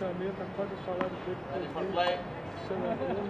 orçamento quase o salário dele presidente, senador,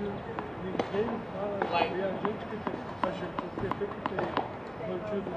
ninguém fala, e a gente que tem, a gente, o PT que tem. Mantido o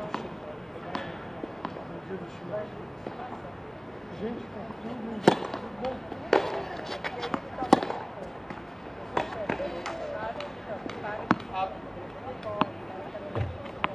mantido o Gente, está tudo bom.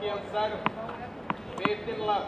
Pensaram, veio lá.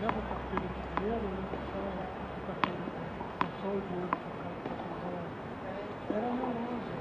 leva a partir de dinheiro, né? Só fica com o sol de ouro, era neurose.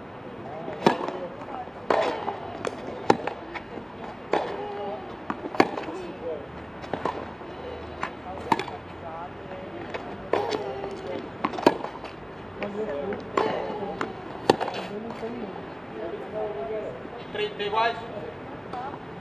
Three, three,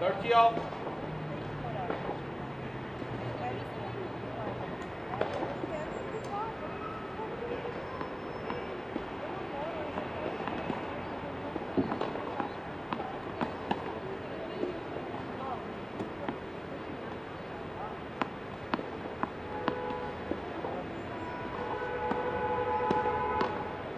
30 out.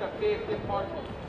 40. 50 40.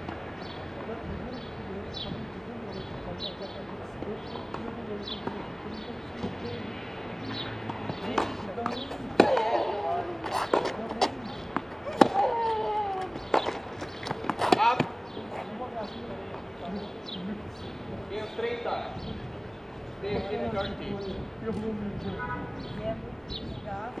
E é muito desgaste,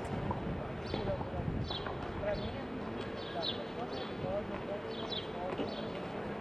para mim é muito desgaste, eu sou nervosa, eu sou nervosa.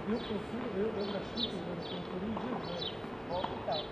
Eu prefiro, eu, eu nasci com uma consultoria de Jesus. Volta e tal.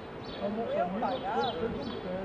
eu, minha família.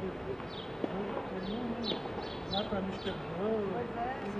Eu para me esquecer. Pois é.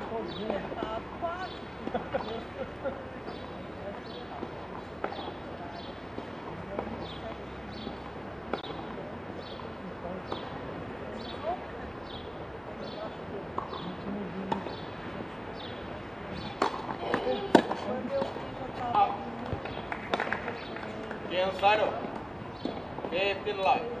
Side up. Fifth in life.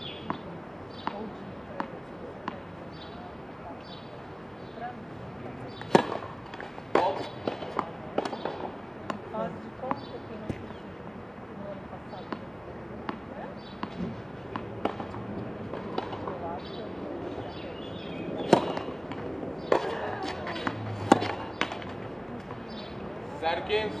games.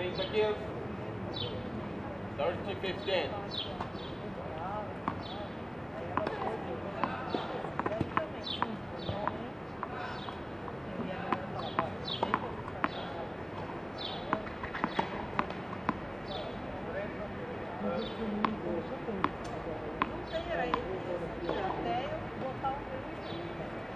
Trinta gives. 30 15.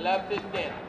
loved it then.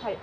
还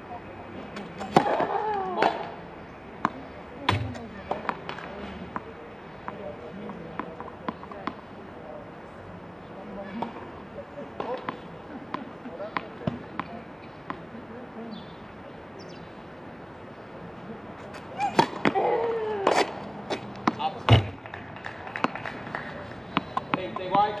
right,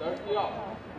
30 up.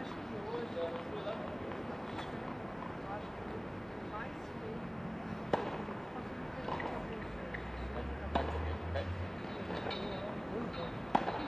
Acho que hoje, eu acho que o mais feio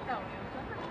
Então, eu também.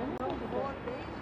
Eu não vou desde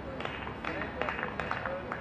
2013.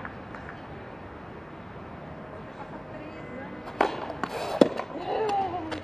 Hoje passa três anos.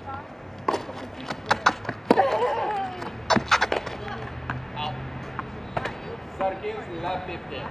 Tá? Out. Aí eu Sarkins, lap 15. É...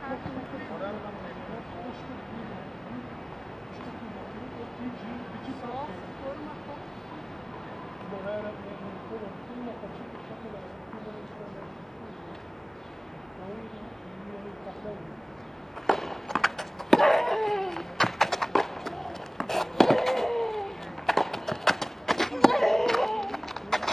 Só se for uma consulta.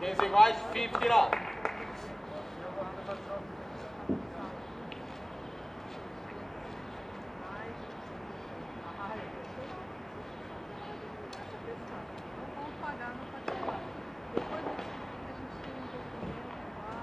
Quinze iguais, 50 lá. Não vamos pagar no particular. Depois a gente tem um documento lá,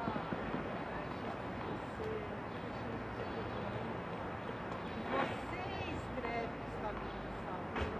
você escreve o estado de saúde.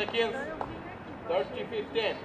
30, 15. Então eu vim aqui. 30, 15.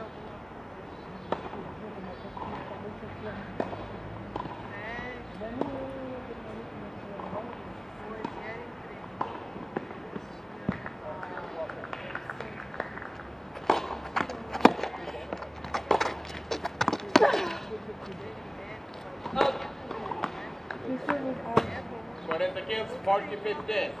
15,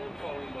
Atrapalha o sol ainda,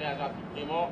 レアがピッも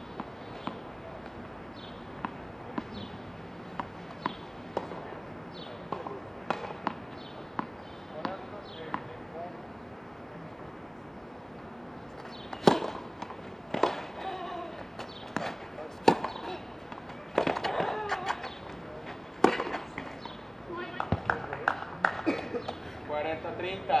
30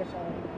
Dankeschön.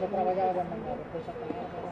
Yo trabajaba de mañana, después ya trabajaba de la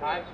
Hi.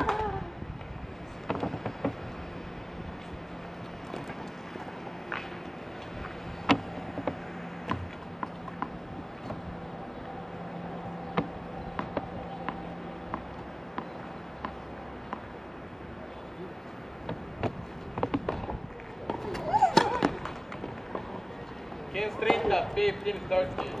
Quinze, 30, 15, 30. Thirty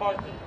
30,